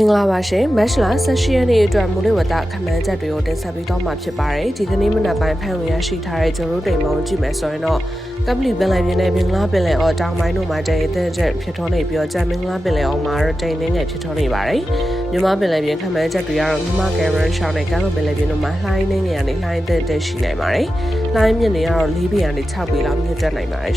မင်္ဂလာပါရှင်မတ်လ18ရက်နေ့အတွက်မူလဝတ္တခမန်းချက်တွေကိုတင်ဆက်ပေးတော့မှာဖြစ်ပါတယ်ဒီကနေ့မနက်ပိုင်းဖန်ဝင်ရရှိထားတဲ့ဂျိုရိုတိမ်မုံကြည့်မယ်ဆိုရင်တော့ကပလီပင်လယ်ပြင်နဲ့မင်္ဂလာပင်လယ်အော်တောင်ပိုင်းတို့မှာတည်တဲ့ချက်ဖြစ်ထွန်းနေပြီးတော့ဂျမ်မင်္ဂလာပင်လယ်အော်မှာတော့တိမ်နှင်းငယ်ဖြစ်ထွန်းနေပါတယ်မြန်မာပင်လယ်ပြင်ခမန်းချက်တွေကတော့မြန်မာကင်မရာရှောင်းနဲ့ကမ်းလွန်ပင်လယ်ပြင်တို့မှာလှိုင်းနှင်းငယ်ကနေလှိုင်းတဲ့တဲ့ရှိနိုင်ပါတယ်လှိုင်းမြင့်နေကတော့၄ပေကနေ6ပေလောက်မြင့်တက်နိုင်ပါတယ်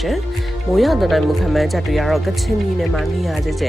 ရှင်မိုးရတဲ့နိုင်မှုခမန်းချက်တွေကတော့ကချင်ပြည်နယ်မှာနေရာကျကျ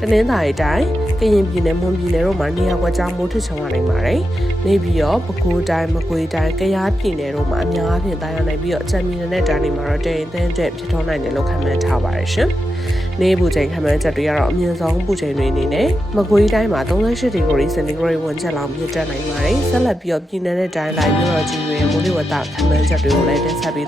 တနင်္သာရီတိုင်းကရင်ပြည်နယ်မွန်ပြည်နယ်တို့မှာနေရာကွက်ကြားမိုးထချုံရနိုင်ပါတယ်။နေပြီးတော့ပဲခူးတိုင်းမကွေးတိုင်းကယားပြည်နယ်တို့မှာအများအပြားတာယာနိုင်ပြီးတော့အချမ်းပြည်နယ်နဲ့တိုင်းတွေမှာတော့တရင်သင်းကျက်ဖြစ်ထွန်းနိုင်တယ်လို့ခန့်မှန်းထားပါတယ်ရှင်။နေပူချိန်ခန့်မှန်းချက်တွေကတော့အမြင့်ဆုံးပူချိန်တွေအနေနဲ့မကွေးတိုင်းမှာ38ဒီဂရီစင်တီဂရိတ်ဝန်ချက်လောက်မြင့်တက်နိုင်ပါတယ်။ဆက်လက်ပြီးတော့ပြည်နယ်နဲ့တိုင်းလိုက်မြို့တော်ကြီးတွေမိုးလေဝသခန့်မှန်းချက်တွေကိုလည်းတင်ဆက်ပေး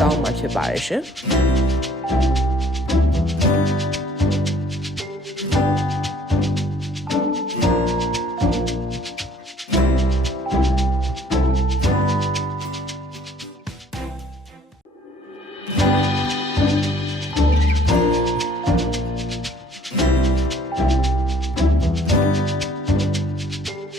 သွားမှာဖြစ်ပါတယ်ရှင်။